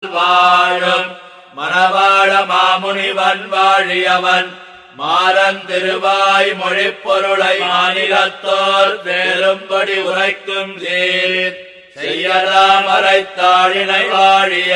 வாழும். மணவாழ மாமுனிவன் வாழியவன். மாறன் திருவாய் மொழிப் பொருளை மாநிலத்தோர் வேறும்படி உரைக்கும் சீர் செய்யலாம் அரைத்தாழினை வாழிய.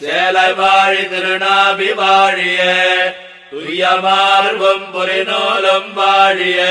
சேலை வாழி திருநாபி வாழிய. துய்யமார்வும் புரிநூலும் வாழிய.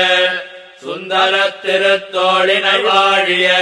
சுந்தர திருத்தோழினை வாழிய.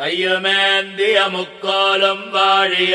கையுமேந்திய முக்கோலும் வாழிய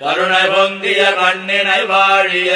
கருணை பொங்கிய கண்ணினை வாழிய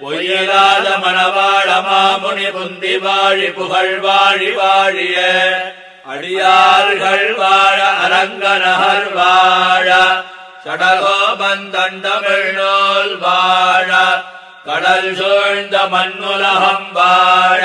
பொய்யிலாத மணவாழ மாமுனி புந்தி வாழி புகழ் வாழி வாழிய அடியார்கள் வாழ அரங்கநகர் வாழ சடகோபந்தண்டமிழ் நூல் வாழ கடல் சூழ்ந்த மண்ணுலகம் வாழ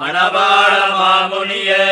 மணவாழ மாமுனியே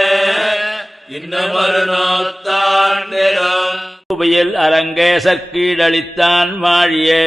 இன்னும் ஒரு நூத்தாண்டிலும் வாழியே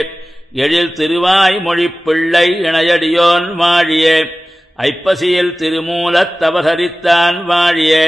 எழில் திருவாய் மொழி பிள்ளை இணையடியோன் வாழியே ஐப்பசியில் திருமூலத் தவசரித்தான் வாழியே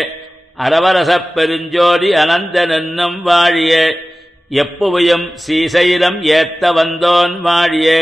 அரவரசப் பெருஞ்சோதி அனந்த நென்னும் வாழியே. எப்புவையும் சீசைலம் ஏத்த வந்தோன் வாழியே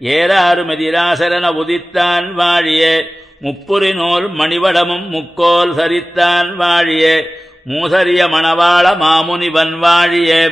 ஏறாறு மதிராசரன உதித்தான் வாழியே முப்புரி நூல் மணிவடமும் முக்கோல் சரித்தான் வாழிய. மூசரிய மணவாள மாமுனிவன் வாழிய.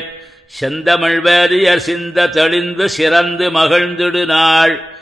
செந்தமிழ்வேதியர் சிந்த தெளிந்து சிறந்து மகிழ்ந்திடு நாள்.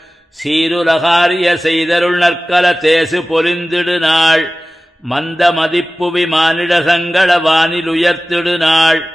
சீருலகாரிய செய்தருள் நற்கல தேசு பொலிந்திடு நாள். மந்த மதிப்புவி மானிட சங்கள வானிலுயர்த்திடு நாள்.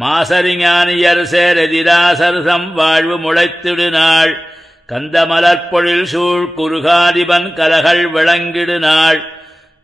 மாசறிஞானியர் சேரெதிராசரசம் வாழ்வு முளைத்திடு நாள். கந்தமலற்பொழில் சூழ் குறுகாதிபன் கலகள் விளங்கிடு நாள்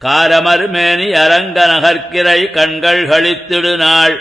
காரமர் மேனி அரங்க நகர்கிரை கண்கள் களித்திடு நாள்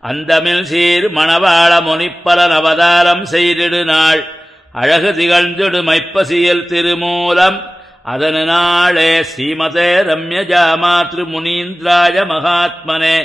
அந்தமில் சீர் மணவாள முனிப்பலன் அவதாரம் செய்திடு நாள் அழகு திகழ்ந்திடு மைப்பசியல் திருமூலம். அதனு நாளே ஸ்ரீமதே ரம்யஜாமாத்ரு முனீந்திராய மகாத்மனே.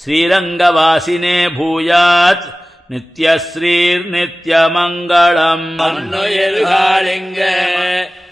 ஸ்ரீரங்கவாசினே பூயாத். நித்யஸ்ரீர் நித்யமங்களம் மண்ணுயிர்காளிங்க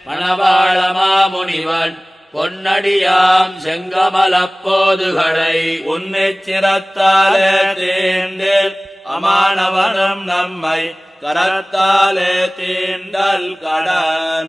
மணவாள மாமுனிவன் பொன்னடியாம் செங்கமலப்போதுகளை உன்னை சிரத்தாலே தேர்ந்தேன் அமானவனம் நம்மை கரத்தாலே தீண்டல் கடன்